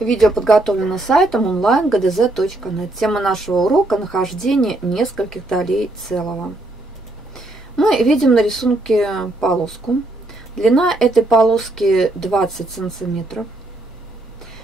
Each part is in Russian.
Видео подготовлено сайтом online.gdz.net. Тема нашего урока – нахождение нескольких долей целого. Мы видим на рисунке полоску. Длина этой полоски 20 сантиметров.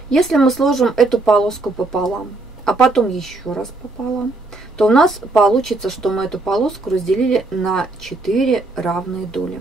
Если мы сложим эту полоску пополам, а потом еще раз пополам, то у нас получится, что мы эту полоску разделили на 4 равные доли.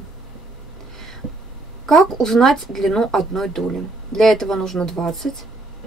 Как узнать длину одной доли? Для этого нужно 20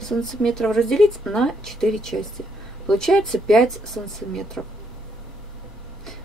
сантиметров разделить на 4 части. Получается 5 сантиметров.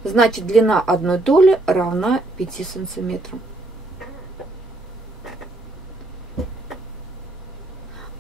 Значит, длина одной доли равна 5 сантиметрам.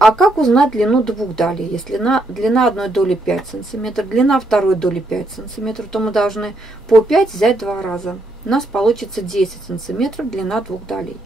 А как узнать длину двух долей? Если длина, длина одной доли 5 сантиметров, длина второй доли 5 сантиметров, то мы должны по 5 взять два раза. У нас получится 10 сантиметров длина двух долей.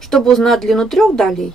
Чтобы узнать длину трех долей,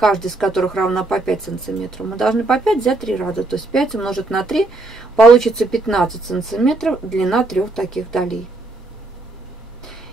каждая из которых равна по 5 сантиметров, мы должны по 5 взять 3 раза. То есть 5 умножить на 3 получится 15 сантиметров длина трех таких долей.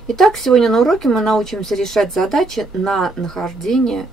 Итак, сегодня на уроке мы научимся решать задачи на нахождение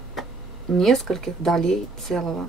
нескольких долей целого.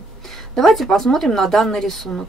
Давайте посмотрим на данный рисунок.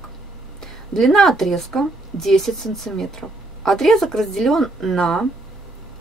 Длина отрезка 10 сантиметров. Отрезок разделен на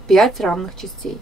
5 равных частей.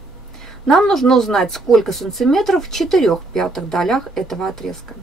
Нам нужно узнать, сколько сантиметров в 4 пятых долях этого отрезка.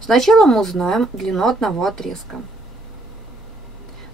Сначала мы узнаем длину одного отрезка.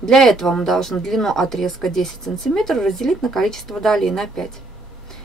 Для этого мы должны длину отрезка 10 сантиметров разделить на количество долей на 5.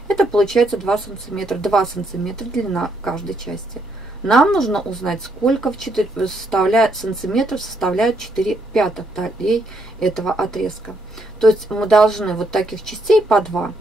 Это получается 2 сантиметра. 2 сантиметра длина каждой части. Нам нужно узнать, сколько в 4, составляет, сантиметров составляют 4 пятых долей этого отрезка. То есть мы должны вот таких частей по 2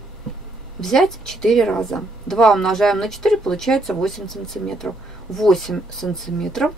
взять 4 раза. 2 умножаем на 4, получается 8 сантиметров. 8 сантиметров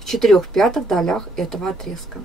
в 4 пятых долях этого отрезка.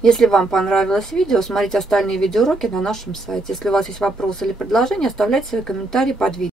Если вам понравилось видео, смотрите остальные видеоуроки на нашем сайте. Если у вас есть вопросы или предложения, оставляйте свои комментарии под видео.